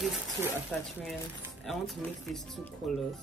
these two attachments i want to mix these two colors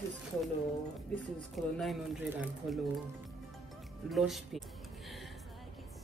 this is color this is color 900 and color lush pink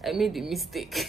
i made a mistake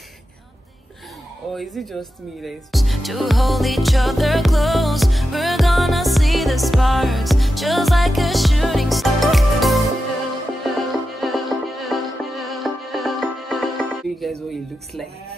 or is it just me that is to hold each other close. We're gonna see the sparks, just like a shooting star. you guys what it looks like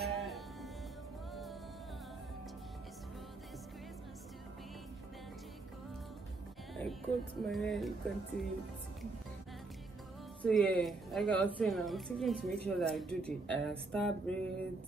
I cut my hair, you can see it. So yeah, like I was saying, I'm thinking to make sure that I do the uh, star braids.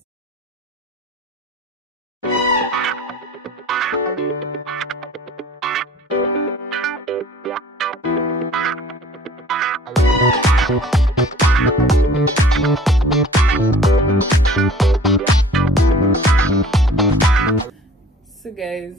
So guys,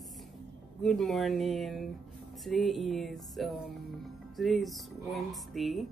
good morning. Today is um today is Wednesday.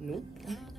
Nope.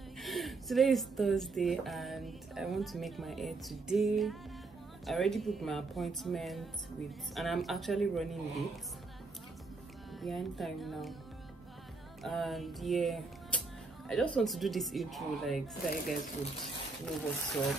today is Thursday and I want to make my hair today. I already booked my appointment with and I'm actually running late. Behind time now. And yeah, I just want to do this intro like so that you guys would know what's up.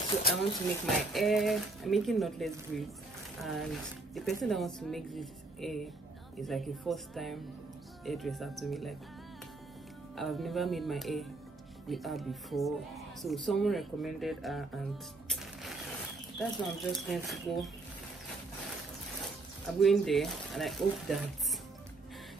So I want to make my hair. I'm making knotless braids, and the person that wants to make this hair is like a first time hairdresser to me. Like I've never made my hair with her before, so someone recommended her, and that's why I'm just going to go. I'm going there, and I hope that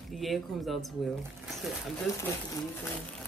the hair comes out well. So I'm just going to be using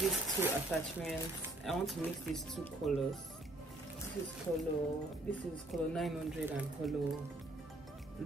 these two attachments i want to mix these two colors is color this is color 900 and color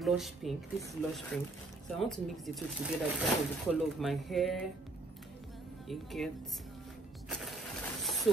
lush pink. This is lush pink. So i want to mix the two together because of the color of my hair. You get? So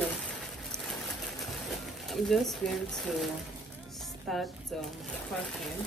i'm just going to start um, packing.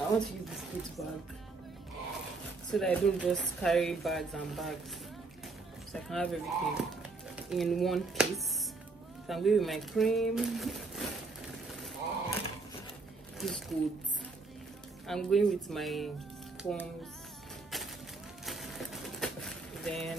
I want to use this split bag so that i don't just carry bags and bags. So I can have everything in one piece. So I'm going with my cream. This good. I'm going with my phones. Then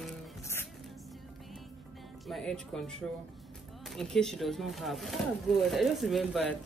my edge control in case she does not have. Oh god, I just remembered.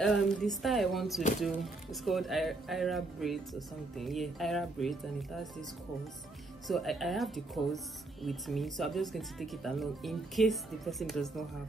Um, the style I want to do is called Ira braids or something. Yeah, Ira braids, and it has this course so I, I have the calls with me so i'm just going to take it along in case the person does not have.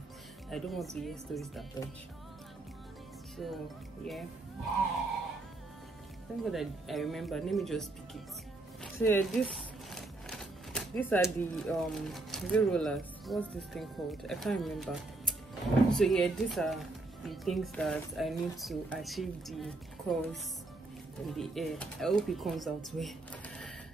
I don't want to hear stories that touch. So yeah. Thank god i, I remember. Let me just pick it. So yeah, this these are the um the rollers. What's this thing called? I can't remember. So yeah these are the things that i need to achieve the course in the air. I hope it comes out well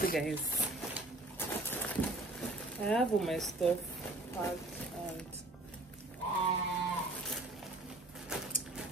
so guys i have all my stuff packed and um,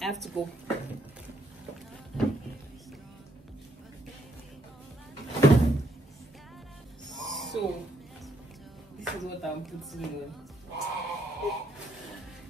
i have to go. So this is what i'm putting on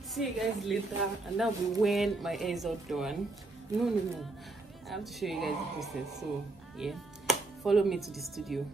see you guys later and that'll be when my is all done. No no no. I have to show you guys the process so yeah follow me to the studio.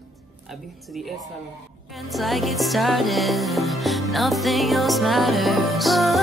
I be to the hair salon. I get started, nothing else matters. All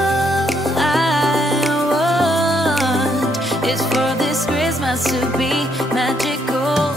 I want is for this Christmas to be magical.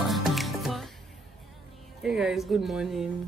Hey guys good morning.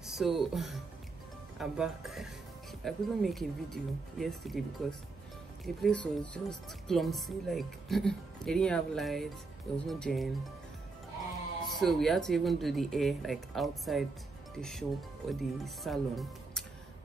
So i'm back. I couldn't make a video yesterday because the place was just clumsy like they didn't have lights there was no gen so we had to even do the air like outside the shop or the salon.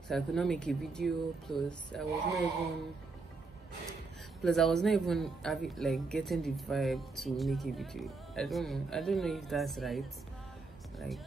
So i could not make a video plus i was not even plus i was not even having like getting the vibe to make a video. I don't know. I don't know if that's right. Like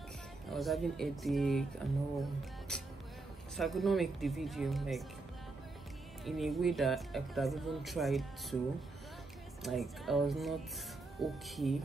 i was having a headache and all. So i could not make the video like in a way that i could have even tried to. Like i was not okay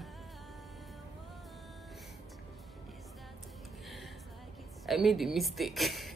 i made a mistake.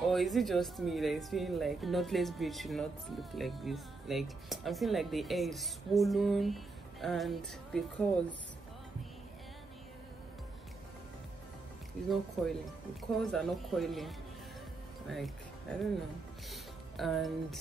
Or is it just me? That is feeling like knotless braid should not look like this. Like i'm feeling like the hair is swollen and because it's not coiling. The curls are not coiling. Like i don't know. And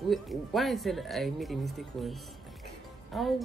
wh- why i said i made a mistake was like how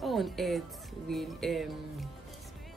how on earth will um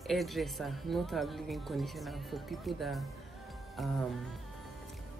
hairdresser not have leave-in conditioner for people that um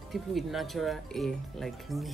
people with natural hair like me.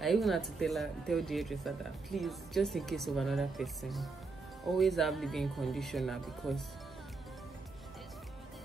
I even had to tell her tell the hairdresser that please just in case of another person always have leave-in conditioner because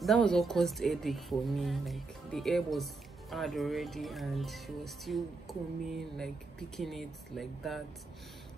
that was what caused headache for me like the hair was hard already and she was still combing like picking it like that.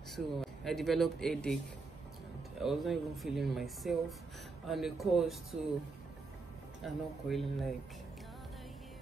So i developed headache i was not even feeling myself and the cause too are not coiling like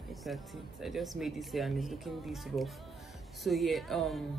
look at it i just made this hair and it's looking this rough. So yeah um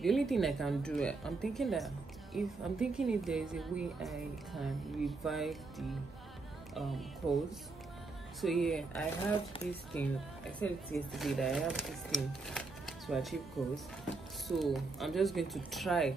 the only thing i can do i'm thinking that if i'm thinking if there is a way i can revive the um curls so yeah i have this thing i said it yesterday that i have this thing to achieve curls so i'm just going to try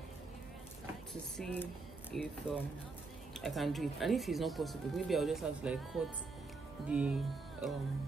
to see if um i can do it. And if it's not possible maybe i'll just have to like cut the um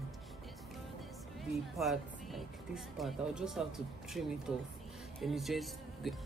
the part like this part. I'll just have to trim it off. Then it's just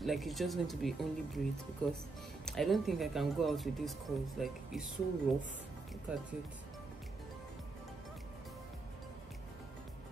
like it's just going to be only braids because i don't think i can go out with these curls. Like it's so rough. Look at it.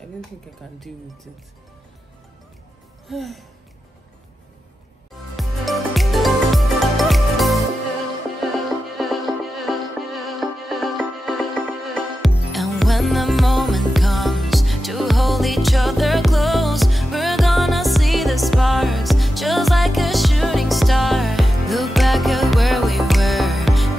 I don't think i can deal with it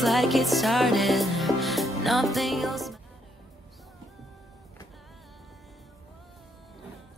ends like it started. Nothing else.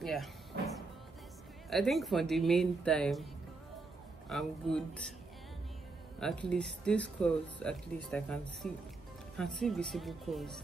yeah. I think for the meantime i'm good. At least this curls at least i can see can see visible curls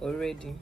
already.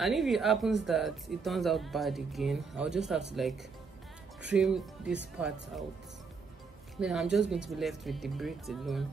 And if it happens that it turns out bad again i'll just have to like trim this part out. Then i'm just going to be left with the braids alone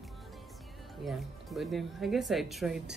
yeah. But then i guess i tried.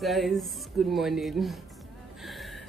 Guys good morning.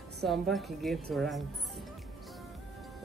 So i'm back again to rant.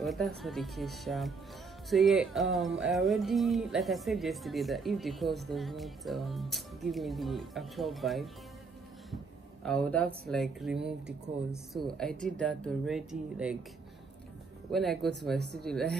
Well that's not the case so yeah um i already like i said yesterday that if the course does not um give me the actual vibe i would have to like remove the course. So i did that already like when i go to my studio like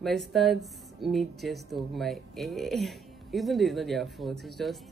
my stars made jest of my hair. Even though it's not their fault it's just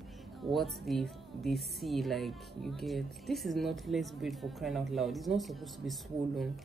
what they they see like you get. This is not less bread for crying out loud. It's not supposed to be swollen.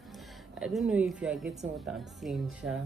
I don't know if you are getting what i'm saying sha.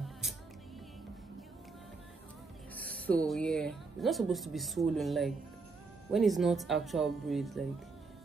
So yeah. It's not supposed to be swollen like when it's not actual bread like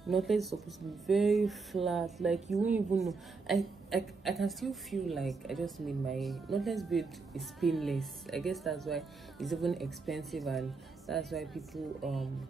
knotless is supposed to be very flat like you won't even know. I, I i can still feel like i just made my hair. knotless braid is painless. I guess that's why it's even expensive and that's why people um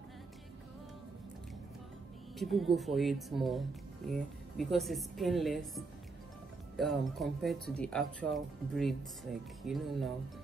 people go for it more yeah. Because it's painless um compared to the actual braids like you know now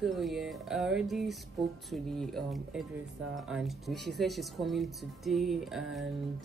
so yeah i already spoke to the um hairdresser and she said she's coming today and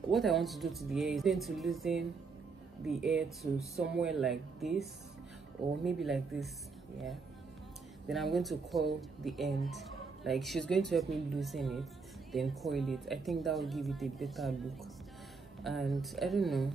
what i want to do to the hair is then to loosen the hair to somewhere like this or maybe like this yeah. Then i'm going to coil the end. Like she's going to help me loosen it then coil it. I think that will give it a better look. And i don't know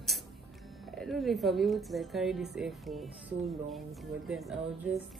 i don't know if i'll be able to like carry this air for so long but then i'll just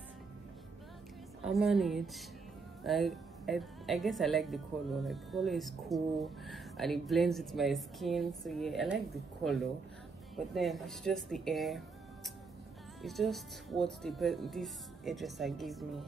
i'll manage i i, I guess i like the color like color is cool and it blends with my skin so yeah i like the color but then it's just the air. it's just what the this hairdresser gave me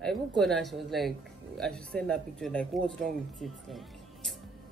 I even called her she was like, I should send that picture. Like, what's wrong with it? Like,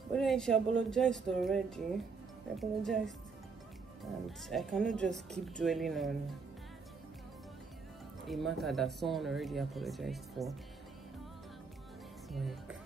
but then she apologized already. She apologized, and I cannot just keep dwelling on a matter that someone already apologized for. Like,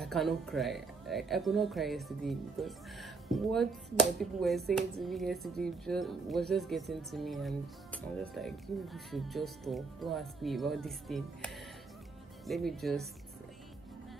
I cannot cry. I, I could not cry yesterday because what my people were saying to me yesterday just was just getting to me and I was just like you should just stop. Don't ask me about this thing. Let me just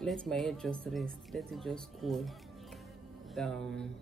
let my head just rest. Let it just cool down.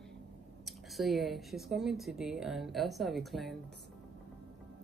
So yeah, she's coming today and I also have a client.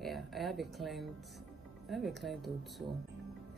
Yeah, I have a client. I have a client or two.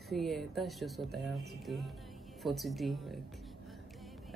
So yeah, that's just what I have today. For today, like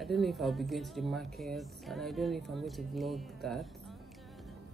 I don't know if I'll be going to the market and I don't know if I'm going to vlog that.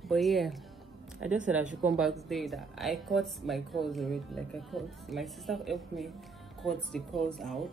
But yeah, I just said I should come back today that I cut my calls already. Like I cut my sister helped me cut the calls out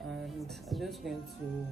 and I'm just going to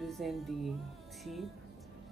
loosen the tip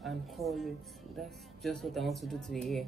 and call it. That's just what I want to do today. Yeah.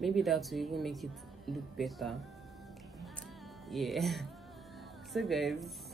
Maybe that will even make it look better. Yeah. So guys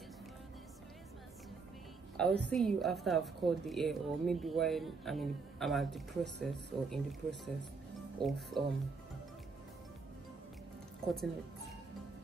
I'll see you after I've called the air or maybe while I'm in I'm at the process or in the process of um cutting it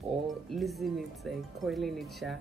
or losing it like coiling it sha.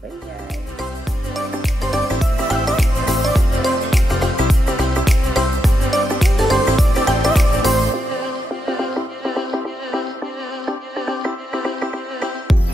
Bye guys.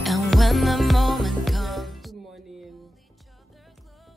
And when the moment comes, Good morning.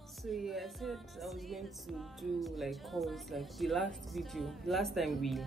So yeah, I said I was going to do like calls like the last video. The last time we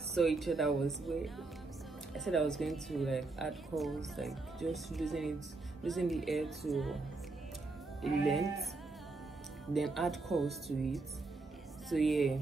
saw each other was where I said I was going to like add calls, like just losing it, losing the air to a length, then add curls to it. So yeah,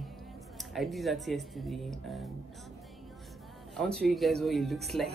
I did that yesterday, and I want to show you guys what it looks like.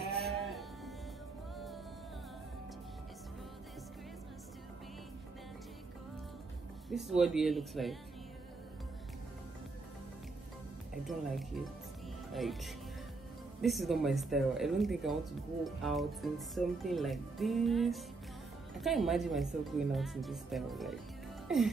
This is what the hair looks like. I don't like it. Like, this is not my style. I don't think I want to go out in something like this. I can't imagine myself going out in this style. Like,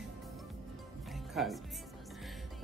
I can't.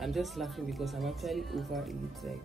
I'm just laughing because I'm actually over it. Like,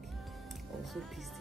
also pissed.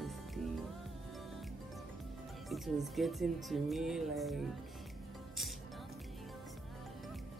It was getting to me like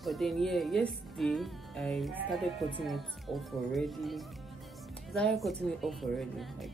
but then yeah yesterday i started cutting it off already started cutting it off already like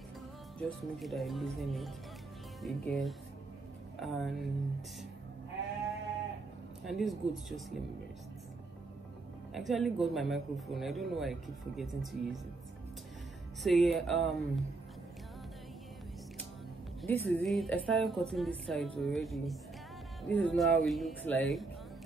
just make sure that i loosen it. You get and and this goat just let me rest. I actually got my microphone. I don't know why i keep forgetting to use it. So yeah um this is it. I started cutting this side already. This is not how it looks like.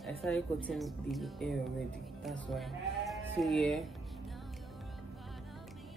I started cutting the hair already. That's why. So yeah.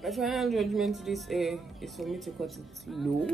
My final judgment to this hair is for me to cut it low.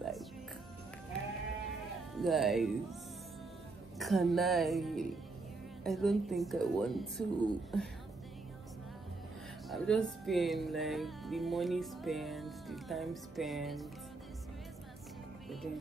Like guys. Can I I don't think I want to. I'm just paying like the money spent, the time spent. But then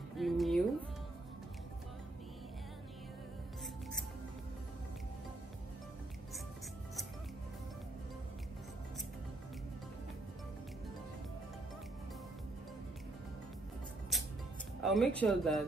I'll make sure that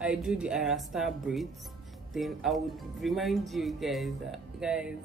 I do the Irasta braids. Then I would remind you guys that guys,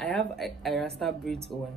I have Irasta braids on,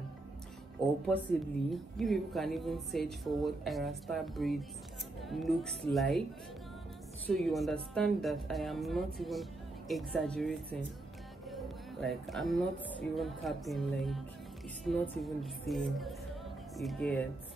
or possibly you people can even search for what Irasta braids looks like, so you understand that I am not even exaggerating. Like I'm not even capping. Like it's not even the same. You get.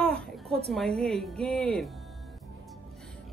Ah, I cut my hair again.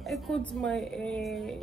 I cut my hair.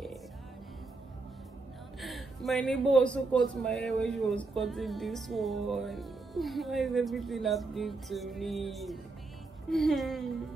My neighbor also cut my hair when she was cutting this one. Why is everything happening to me?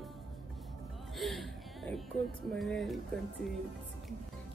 I cut my hair, look at it.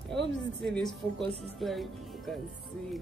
I hope this thing is focused that you can see.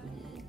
To be.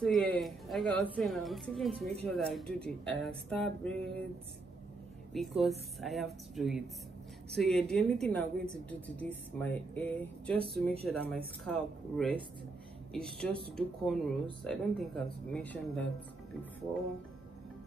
So yeah, like I was saying, I'm thinking to make sure that I do the uh, star braids because I have to do it. So yeah, the only thing I'm going to do to this my hair, just to make sure that my scalp rests, is just to do cornrows. I don't think I've mentioned that before.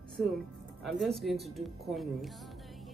So I'm just going to do cornrows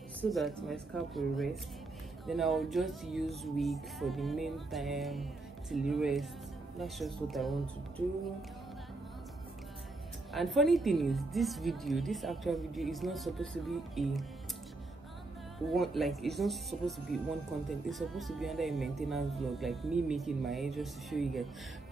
so that my scalp will rest. Then I'll just use wig for the meantime till it rests. That's just what I want to do and funny thing is this video this actual video is not supposed to be a one like it's not supposed to be one content it's supposed to be under a maintenance vlog like me making my hair just to show you guys.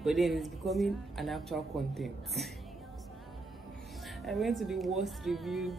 But then it's becoming an actual content. I went to the worst reviewed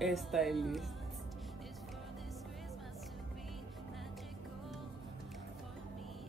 hairstylist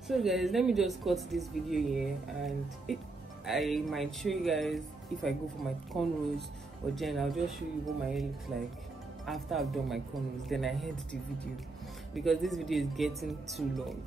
so guys let me just cut this video here and it, i might show you guys if I go for my cornrows or then I'll just show you what my hair looks like after I've done my cornrows then I end the video. Because this video is getting too long.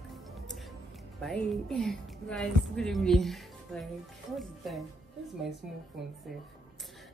Bye. Guys good evening. Like what's the time? Where's my small phone safe?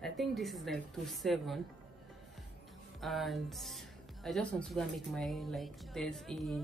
I think this is like to seven. And I just want to go and make my like there's a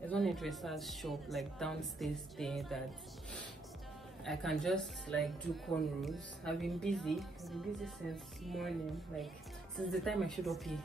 there's one hairdresser's shop like downstairs there that I can just like do cornrows. I've been busy. I've been busy since morning, like since the time I showed up here.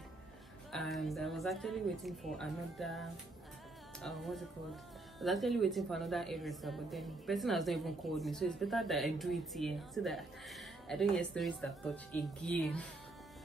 And I was actually waiting for another uh, what's it called? I was actually waiting for another hairdresser, but then the person has not even called me. So it's better that I do it here so that I don't hear stories that touch again.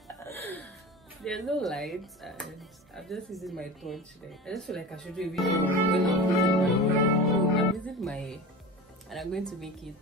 There's no light and I'm just using my torch. Like, I just feel like I should do a video when I'm using my I'm using my and I'm going to make it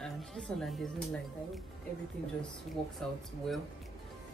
and this one that there's no light I hope everything just works out well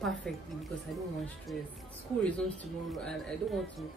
perfectly because I don't want stress. School resumes tomorrow and I don't want to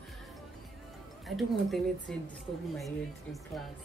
I don't want anything disturbing my head in class.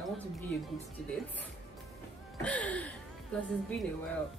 I want to be a good student. Plus it's been a while.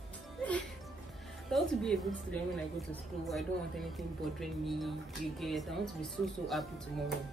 I want to be a good student when I go to school. I don't want anything bothering me you get I want to be so so happy tomorrow.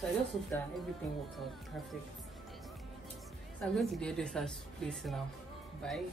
So I just hope that everything works out perfect I'm going to the hairdresser's place now. Bye.